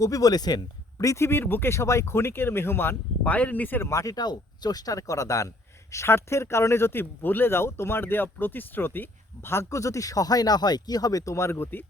কবি বলেছেন, পৃথিবীর বুকে সবাই ক্ষণিকের মেহমান, পায়ের নিচের মাটিটাও চষ্টার করা দান স্বার্থের কারণে যদি বলে যাও তোমার দেওয়া প্রতিশ্রুতি, ভাগ্য যদি সহায় না হয়, কি হবে তোমার গতি?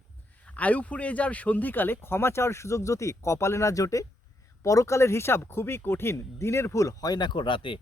আয়ু ফুরিয়ে যাওয়ার সন্ধিকালে ক্ষমা চাওয়ার সুযোগ যদি কপালে না জোটে, পরকালের হিসাব খুবই কঠিন, দিনের ভুল হয় না কো রাতে।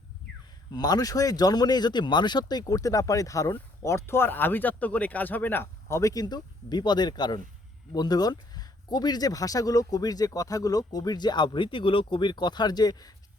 মানুষ হয়ে জন্ম নিয়ে যদি মানুষত্বই করতে না পারে ধারণ, অর্থ আর আভিজাত্য করে কাজ হবে না, হবে কিন্তু বিপদের কারণ। বন্ধুগণ কবির যে ভাষাগুলো, কবির যে কথাগুলো, কবির যে আবৃত্তিগুলো, কবির কথার যে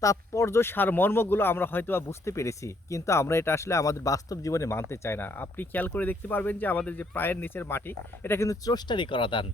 তাৎপর্য, সারমর্মগুলো আমরা হয়তো বা বুঝতে পেরেছি, কিন্তু আমরা এটা আসলে আমাদের বাস্তব জীবনে মানতে চাই না। আপনি খেয়াল করে দেখতে পারবেন যে আমাদের যে পায়ের নিচের মাটি, এটা কিন্তু চোষ্টারি করা দান।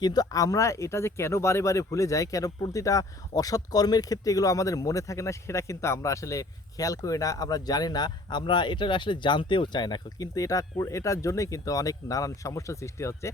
কিন্তু আমরা এটা যে কেন বারে বারে ভুলে যাই, কেন প্রতিটা অসৎ কর্মের ক্ষেত্রে এগুলো আমাদের মনে থাকে না, সেটা কিন্তু আমরা আসলে খেয়াল করি না, আমরা জানি না, আমরা এটা আসলে জানতেও চাই না। কিন্তু এটা এটার জন্যই কিন্তু অনেক নানান সমস্যার সৃষ্টি হচ্ছে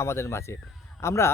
আমাদের মাঝে। আমরা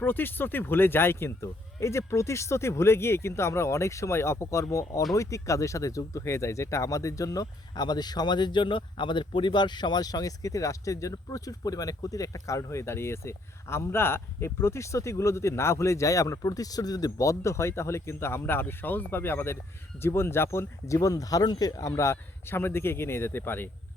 প্রতিশ্রুতি ভুলে যাই কিন্তু। এই যে প্রতিশ্রুতি ভুলে গিয়ে কিন্তু আমরা অনেক সময় অপকর্ম, অনৈতিক কাজের সাথে যুক্ত হয়ে যাই, যেটা আমাদের জন্য, আমাদের সমাজের জন্য, আমাদের পরিবার, সমাজ, সংস্কৃতি, রাষ্ট্রের জন্য প্রচুর পরিমাণে ক্ষতির একটা কারণ হয়ে দাঁড়িয়েছে। আমরা এই প্রতিশ্রুতিগুলো যদি না ভুলে যাই, আমরা প্রতিশ্রুতি যদি বদ্ধ হয় তাহলে কিন্তু আমরা আরও সহজভাবে আমাদের জীবনযাপন, জীবন ধারণকে আমরা সামনের দিকে এগিয়ে নিয়ে যেতে পারি।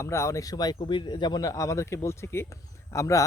আমরা অনেক সময় কবির যেমন আমাদেরকে বলছে কি, আমরা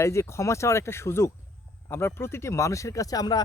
এই যে ক্ষমা চাওয়ার একটা সুযোগ, আমরা প্রতিটি মানুষের কাছে আমরা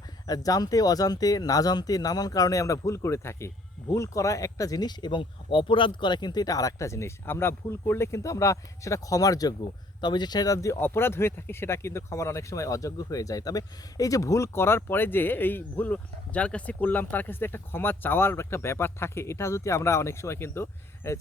জানতে, অজান্তে, না জানতে নানান কারণে আমরা ভুল করে থাকি। ভুল করা একটা জিনিস এবং অপরাধ করা কিন্তু এটা আর একটা জিনিস। আমরা ভুল করলে কিন্তু আমরা সেটা ক্ষমার যোগ্য। তবে যে সেটা যদি অপরাধ হয়ে থাকে, সেটা কিন্তু ক্ষমার অনেক সময় অযোগ্য হয়ে যায়। তবে এই যে ভুল করার পরে যে এই ভুল যার কাছে করলাম, তার কাছে একটা ক্ষমা চাওয়ার একটা ব্যাপার থাকে, এটা যদি আমরা অনেক সময় কিন্তু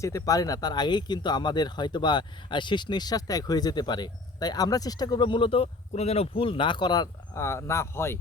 চেতে পারি না, তার আগেই কিন্তু আমাদের হয়তো বা শেষ নিঃশ্বাস ত্যাগ হয়ে যেতে পারে। তাই আমরা চেষ্টা করব মূলত কোনো যেন ভুল না করার না হয়।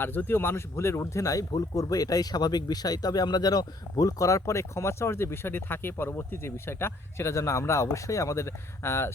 আর যদিও মানুষ ভুলের ঊর্ধ্বে নাই, ভুল করব এটাই স্বাভাবিক বিষয়। তবে আমরা যেন ভুল করার পরে ক্ষমা চাওয়ার যে বিষয়টি থাকে, পরবর্তী যে বিষয়টা, সেটা যেন আমরা অবশ্যই আমাদের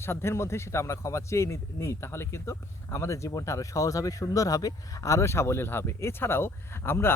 সাধ্যের মধ্যে সেটা আমরা ক্ষমা চেয়ে নিই। তাহলে কিন্তু আমাদের জীবনটা আরও সহজ হবে, সুন্দর হবে আরও সাবলীল হবে। এছাড়াও আমরা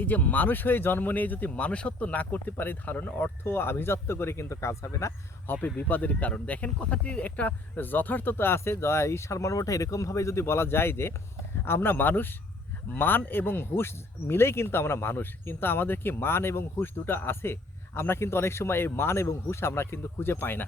এই যে মানুষ হয়ে জন্ম নিয়ে যদি মানুষত্ব না করতে পারি, ধারণ, অর্থ আভিজাত্য করে কিন্তু কাজ হবে না, হবে বিপদের কারণ। দেখেন কথাটির একটা যথার্থতা আছে এই সারমর্মটা এরকমভাবে যদি বলা যায় যে, আমরা মানুষ মান এবং হুশ মিলেই কিন্তু আমরা মানুষ। কিন্তু আমাদের কি মান এবং হুশ দুটো আছে? আমরা কিন্তু অনেক সময় এই মান এবং হুশ আমরা কিন্তু খুঁজে পাই না।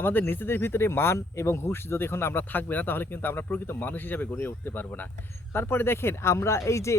আমাদের নিজেদের ভিতরে মান এবং হুশ যদি এখন আমরা থাকবে না, তাহলে কিন্তু আমরা প্রকৃত মানুষ হিসাবে গড়ে উঠতে পারব না। তারপরে দেখেন, আমরা এই যে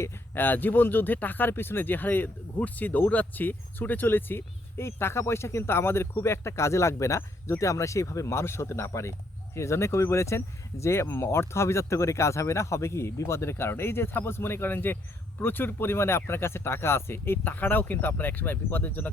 জীবন যুদ্ধে টাকার পিছনে যে হারে ঘুরছি, দৌড়াচ্ছি, ছুটে চলেছি, এই টাকা পয়সা কিন্তু আমাদের খুব একটা কাজে লাগবে না, যদি আমরা সেইভাবে মানুষ হতে না পারি। সেই জন্য কবি বলেছেন যে অর্থ আভিজাত্য করে কাজ হবে না, হবে কি? বিপদের কারণ। এই যে সাপোজ মনে করেন যে, প্রচুর পরিমাণে আপনার কাছে টাকা আছে, এই টাকাটাও কিন্তু আপনার একসময় বিপদের জন্য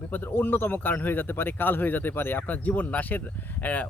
বিপদের অন্যতম কারণ হয়ে যেতে পারে, কাল হয়ে যেতে পারে, আপনার জীবন নাশের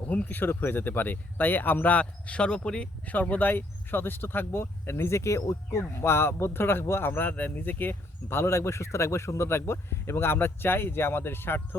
হুমকি স্বরূপ হয়ে যেতে পারে। তাই আমরা সর্বোপরি, সর্বদাই সচেষ্ট থাকব, নিজেকে ঐক্যবদ্ধ রাখব, আমরা নিজেকে ভালো রাখব, সুস্থ রাখব, সুন্দর রাখব, এবং আমরা চাই যে আমাদের স্বার্থ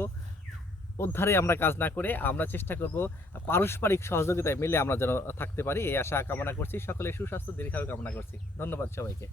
উদ্ধারে আমরা কাজ না করে আমরা চেষ্টা করব পারস্পরিক সহযোগিতায় মিলে আমরা যেন থাকতে পারি। এই আশা কামনা করছি। সকলে সুস্বাস্থ্য, দীর্ঘায়ু কামনা করছি। ধন্যবাদ সবাইকে।